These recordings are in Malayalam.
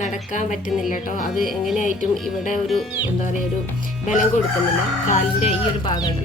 നടക്കാൻ പറ്റുന്നില്ല കേട്ടോ. അത് എങ്ങനെയായിട്ടും ഇവിടെ ഒരു എന്താ പറയുക ഒരു ബലം കൊടുക്കുന്നില്ല. കാലിന്റെ ഈ ഒരു ഭാഗം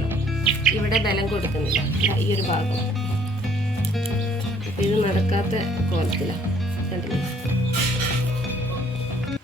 ഇവിടെ ബലം കൊടുക്കുന്നില്ല. ഈ ഒരു ഭാഗം. ഇത് നടക്കാത്ത കോലത്തിലാണ്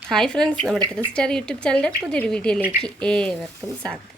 ഹായ് ഫ്രണ്ട്സ്. നമ്മുടെ ത്രീ സ്റ്റാർ യൂട്യൂബ് ചാനലിന്റെ പുതിയൊരു വീഡിയോയിലേക്ക് ഏവർക്കും സ്വാഗതം.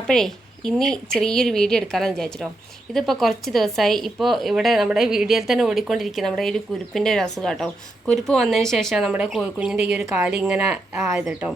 അപ്പോഴേ ഇനി ചെറിയൊരു വീഡിയോ എടുക്കാമെന്ന് വിചാരിച്ചിട്ടോ. ഇതിപ്പോൾ കുറച്ച് ദിവസമായി. ഇപ്പോൾ ഇവിടെ നമ്മുടെ വീഡിയോയിൽ തന്നെ ഓടിക്കൊണ്ടിരിക്കുക നമ്മുടെ ഒരു കുരുപ്പിന്റെ ഒരു അസുഖം കേട്ടോ. കുരുപ്പ് വന്നതിന് ശേഷം നമ്മുടെ കോഴിക്കുഞ്ഞിന്റെ ഈ ഒരു കാൽ ഇങ്ങനെ ആയത് കേട്ടോ.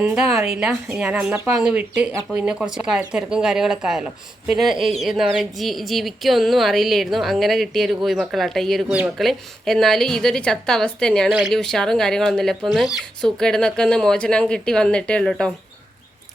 എന്താ അറിയില്ല ഞാൻ അന്നപ്പോൾ അങ്ങ് വിട്ട് അപ്പോൾ പിന്നെ കുറച്ച് തിരക്കും കാര്യങ്ങളൊക്കെ ആയല്ലോ. പിന്നെ എന്താ പറയുക ജീ ജീവിക്കൊന്നും അറിയില്ലായിരുന്നു. അങ്ങനെ കിട്ടിയ ഒരു കോഴിമക്കളാട്ടോ ഈ ഒരു കോഴിമക്കൾ എന്നാലും ഇതൊരു ചത്ത അവസ്ഥ തന്നെയാണ്. വലിയ ഉഷാറും കാര്യങ്ങളൊന്നുമില്ല. ഇപ്പോൾ ഒന്ന് സൂക്കേടുന്നൊക്കെ ഒന്ന് മോചനം കിട്ടി വന്നിട്ടേ ഉള്ളൂ കേട്ടോ.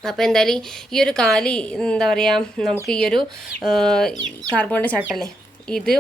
അപ്പോൾ എന്തായാലും ഈ ഒരു കാലി എന്താ പറയുക നമുക്ക് ഈ ഒരു കാർബോണിന്റെ ചട്ടല്ലേ? ഇത്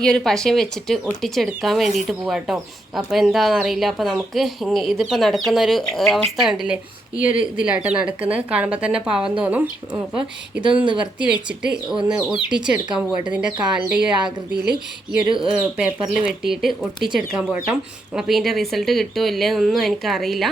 ഈ ഒരു പശ വെച്ചിട്ട് ഒട്ടിച്ചെടുക്കാൻ വേണ്ടിയിട്ട് പോവാം കേട്ടോ അപ്പോൾ എന്താണെന്ന് അറിയില്ല അപ്പോൾ നമുക്ക് ഇങ്ങ ഇതിപ്പോൾ നടക്കുന്ന ഒരു അവസ്ഥ കണ്ടില്ലേ? ഈ ഒരു ഇതിലായിട്ട് നടക്കുന്നത്. കാണുമ്പോൾ തന്നെ പാവം തോന്നും. അപ്പോൾ ഇതൊന്ന് നിവർത്തി വെച്ചിട്ട് ഒന്ന് ഒട്ടിച്ചെടുക്കാൻ പോകട്ടെ. ഇതിന്റെ കാലിന്റെ ഈ ഒരു ആകൃതിയിൽ ഈ ഒരു പേപ്പറിൽ വെട്ടിയിട്ട് ഒട്ടിച്ചെടുക്കാൻ പോകട്ടെ. അപ്പോൾ ഇതിന്റെ റിസൾട്ട് കിട്ടുമോ ഇല്ലേ എന്നൊന്നും എനിക്കറിയില്ല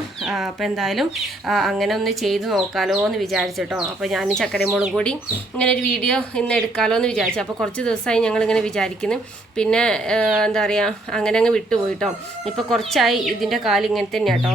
അപ്പോൾ എന്തായാലും അങ്ങനെ ഒന്ന് ചെയ്ത് നോക്കാലോ എന്ന് വിചാരിച്ചിട്ടോ അപ്പോൾ ഞാൻ ചക്കരമോളും കൂടി ഇങ്ങനെ ഒരു വീഡിയോ ഇന്ന് എടുക്കാലോ എന്ന് വിചാരിച്ചു. അപ്പോൾ കുറച്ച് ദിവസമായി ഞങ്ങളിങ്ങനെ വിചാരിക്കുന്നു. പിന്നെ എന്താ പറയുക അങ്ങനെ അങ്ങ് വിട്ടുപോയിട്ടോ. ഇപ്പോൾ കുറച്ചായി ഇതിന്റെ കാൽ ഇങ്ങനെ തന്നെ കേട്ടോ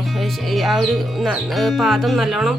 ആ ഒരു പാദം നല്ലോണം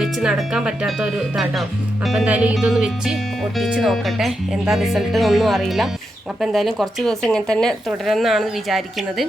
വെച്ച് നടക്കാൻ പറ്റാത്ത ഒരു ഇതാട്ടോ. അപ്പോൾ എന്തായാലും ഇതൊന്ന് വെച്ച് ഒട്ടിച്ച് നോക്കട്ടെ. എന്താ റിസൾട്ട് ഒന്നും അറിയില്ല. അപ്പോൾ എന്തായാലും കുറച്ച് ദിവസം ഇങ്ങനെ തന്നെ തുടരുമെന്നാണ് വിചാരിക്കുന്നത്.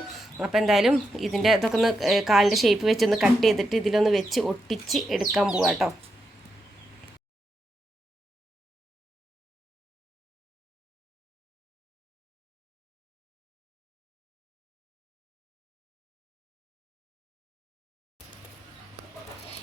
അപ്പോൾ എന്തായാലും ഇതിന്റെ ഇതൊക്കെ ഒന്ന് കാലിന്റെ ഷേപ്പ് വെച്ചൊന്ന് കട്ട് ചെയ്തിട്ട് ഇതിലൊന്ന് വെച്ച് ഒട്ടിച്ച് എടുക്കാൻ പോവാം കേട്ടോ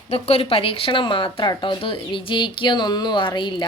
ഇതൊക്കെ ഒരു പരീക്ഷണം മാത്രം കേട്ടോ ഇത് വിജയിക്കുമെന്നൊന്നും അറിയില്ല.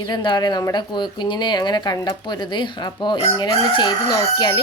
ഇതെന്താ പറയുക നമ്മുടെ കുഞ്ഞിനെ അങ്ങനെ കണ്ടപ്പോൾ ഒരു ഇത് അപ്പോൾ ഇങ്ങനെ ഒന്ന് ചെയ്ത് നോക്കിയാൽ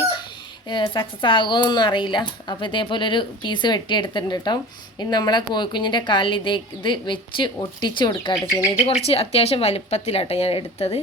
സക്സസ് ആകുമോന്നൊന്നും അറിയില്ല. അപ്പോൾ ഇതേപോലെ ഒരു പീസ് വെട്ടിയെടുത്തിട്ടുണ്ട് കേട്ടോ ഇത് നമ്മളെ കോഴിക്കുഞ്ഞിന്റെ കാലിൽ ഇതേ ഇത് വെച്ച് ഒട്ടിച്ച് കൊടുക്കാട്ട് ചെയ്യുന്നത് ഇത് കുറച്ച് അത്യാവശ്യം വലുപ്പത്തിലാട്ടോ ഞാൻ എടുത്തത്?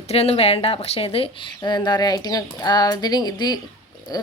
ഇത്രയൊന്നും വേണ്ട. പക്ഷേ ഇത് എന്താ പറയുക ഇതിന് ഇത്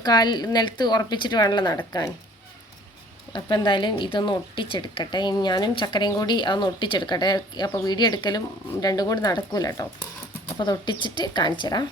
കാൽ നിലത്ത് ഉറപ്പിച്ചിട്ട് വേണമല്ലോ നടക്കാൻ. അപ്പോൾ എന്തായാലും ഇതൊന്ന് ഒട്ടിച്ചെടുക്കട്ടെ. ഞാനും ചക്കരയും കൂടി അതൊന്ന് ഒട്ടിച്ചെടുക്കട്ടെ. അപ്പോൾ വീഡിയോ എടുക്കലും രണ്ടും കൂടി നടക്കൂല കേട്ടോ അപ്പോൾ അത് ഒട്ടിച്ചിട്ട് കാണിച്ചു തരാം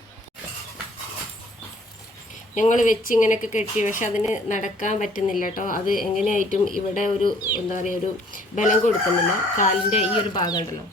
ഞങ്ങൾ വെച്ച് ഇങ്ങനെയൊക്കെ കെട്ടി പക്ഷെ അതിന് നടക്കാൻ പറ്റുന്നില്ല കേട്ടോ അത് എങ്ങനെയായിട്ടും ഇവിടെ ഒരു എന്താ പറയുക ഒരു ബലം കൊടുക്കുന്നില്ല. കാലിന്റെ ഈ ഒരു ഭാഗം ഉണ്ടല്ലോ.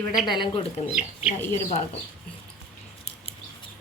ഇവിടെ ബലം കൊടുക്കുന്നില്ല. ഈ ഒരു ഭാഗം.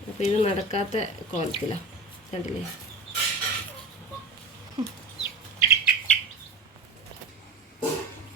അപ്പോൾ ഇത് നടക്കാത്ത കോലത്തിലാണ് കണ്ടില്ലേ?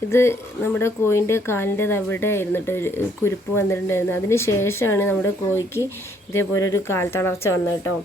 ഇത് നമ്മുടെ കോയിന്റെ കാലിന്റെ അവിടെ ആയിരുന്നു കേട്ടോ ഒരു കുരുപ്പ് വന്നിട്ടുണ്ടായിരുന്നു. അതിന് ശേഷമാണ് നമ്മുടെ കോയിക്ക് ഇതേപോലെ ഒരു കാൽ തളർച്ച വന്നത് കേട്ടോ.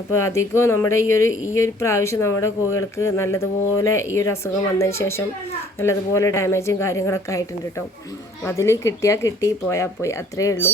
അപ്പോൾ അധികവും നമ്മുടെ ഈ ഒരു ഈ ഒരു പ്രാവശ്യം നമ്മുടെ കോഴികൾക്ക് നല്ലതുപോലെ ഈ ഒരു അസുഖം വന്നതിന് ശേഷം നല്ലതുപോലെ ഡാമേജും കാര്യങ്ങളൊക്കെ ആയിട്ടുണ്ട് കേട്ടോ. അതിൽ കിട്ടിയാൽ കിട്ടി പോയാൽ പോയി. അത്രയേ ഉള്ളൂ.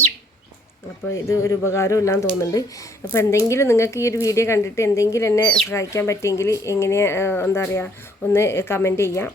അപ്പോൾ ഇത് ഒരു ഉപകാരം ഇല്ലാന്ന് തോന്നുന്നുണ്ട്. അപ്പോൾ എന്തെങ്കിലും നിങ്ങൾക്ക് ഈ ഒരു വീഡിയോ കണ്ടിട്ട് എന്തെങ്കിലും എന്നെ സഹായിക്കാൻ പറ്റിയെങ്കിൽ എങ്ങനെ എന്താ പറയുക ഒന്ന് കമന്റ് ചെയ്യാം.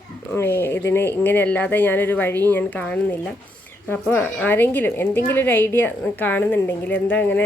ഇതിന് ഇങ്ങനെയല്ലാതെ ഞാനൊരു വഴിയും ഞാൻ കാണുന്നില്ല. അപ്പോൾ ആരെങ്കിലും എന്തെങ്കിലും ഒരു ഐഡിയ കാണുന്നുണ്ടെങ്കിൽ എന്താ ഇങ്ങനെ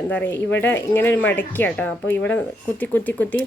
എന്താ പറയുക ഇവിടെ ഇങ്ങനെ ഒരു മടക്കിയാട്ടോ അപ്പോൾ ഇവിടെ കുത്തി കുത്തി കുത്തി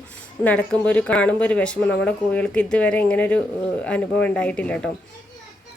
നടക്കുമ്പോൾ ഒരു കാണുമ്പോൾ ഒരു വിഷമം. നമ്മുടെ കോഴികൾക്ക് ഇതുവരെ ഇങ്ങനെ ഒരു അനുഭവം ഉണ്ടായിട്ടില്ല കേട്ടോ.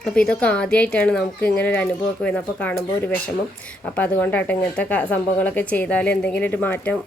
അപ്പോൾ ഇതൊക്കെ ആദ്യമായിട്ടാണ് നമുക്ക് ഇങ്ങനെ ഒരു അനുഭവമൊക്കെ വരുന്നത്. അപ്പോൾ കാണുമ്പോൾ ഒരു വിഷമം. അപ്പോൾ അതുകൊണ്ടാട്ടോ ഇങ്ങനത്തെ സംഭവങ്ങളൊക്കെ ചെയ്താൽ എന്തെങ്കിലും ഒരു മാറ്റം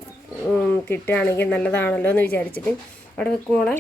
കിട്ടുകയാണെങ്കിൽ നല്ലതാണല്ലോ എന്ന് വിചാരിച്ചിട്ട് അവിടെ വെക്കുമ്പോളെ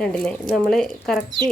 കണ്ടില്ലേ? നമ്മൾ കറക്റ്റ്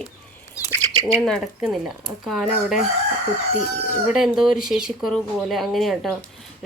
ഇങ്ങനെ നടക്കുന്നില്ല. ആ കാലം അവിടെ കുത്തി. ഇവിടെ എന്തോ ഒരു ശേഷിക്കുറവ് പോലെ അങ്ങനെയാണ് കേട്ടോ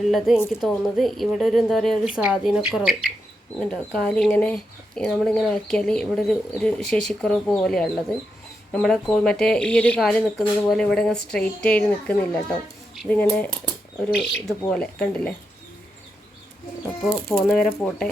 ഉള്ളത് എനിക്ക് തോന്നുന്നത്. ഇവിടെ ഒരു എന്താ പറയുക ഒരു സ്വാധീനക്കുറവ് ഉണ്ടോ? കാലിങ്ങനെ നമ്മളിങ്ങനെ ആക്കിയാൽ ഇവിടെ ഒരു ഒരു ശേഷിക്കുറവ് പോലെയാണ് ഉള്ളത്. നമ്മുടെ കോ മറ്റേ ഈ ഒരു കാൽ നിൽക്കുന്നത് പോലെ ഇവിടെ ഇങ്ങനെ സ്ട്രെയിറ്റ് ആയിട്ട് നിൽക്കുന്നില്ല കേട്ടോ ഇതിങ്ങനെ ഒരു ഇതുപോലെ കണ്ടില്ലേ? അപ്പോൾ പോകുന്ന വരെ പോട്ടെ.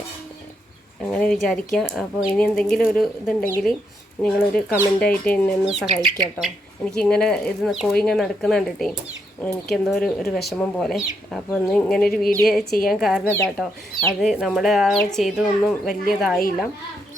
അങ്ങനെ വിചാരിക്കുക അപ്പോൾ ഇനി എന്തെങ്കിലും ഒരു ഇതുണ്ടെങ്കിൽ നിങ്ങളൊരു കമന്റായിട്ട് എന്നെ ഒന്ന് സഹായിക്കുക കേട്ടോ എനിക്കിങ്ങനെ ഇത് കോഴി ഇങ്ങനെ നടക്കുന്ന എനിക്കെന്തോ ഒരു ഒരു വിഷമം പോലെ. അപ്പോൾ ഒന്ന് ഇങ്ങനെ ഒരു വീഡിയോ ചെയ്യാൻ കാരണം ഇതാട്ടോ അത് നമ്മൾ ആ ചെയ്തതൊന്നും വലിയതായില്ല.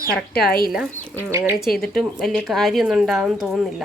കറക്റ്റ് ആയില്ല. അങ്ങനെ ചെയ്തിട്ടും വലിയ കാര്യമൊന്നും ഉണ്ടാവും തോന്നുന്നില്ല.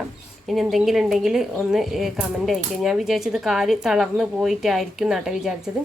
ഇനി എന്തെങ്കിലും ഉണ്ടെങ്കിൽ ഒന്ന് കമന്റ് അയക്കുക ഞാൻ വിചാരിച്ചത് കാൽ തളർന്നു പോയിട്ടായിരിക്കും എന്നാട്ടെ വിചാരിച്ചത്.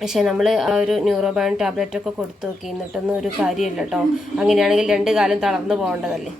പക്ഷേ നമ്മൾ ആ ഒരു ന്യൂറോബാൻ ടാബ്ലറ്റൊക്കെ കൊടുത്തു നോക്കി. എന്നിട്ടൊന്നും ഒരു കാര്യമില്ല കേട്ടോ അങ്ങനെയാണെങ്കിൽ രണ്ട് കാലം തളർന്നു പോകേണ്ടതല്ലേ?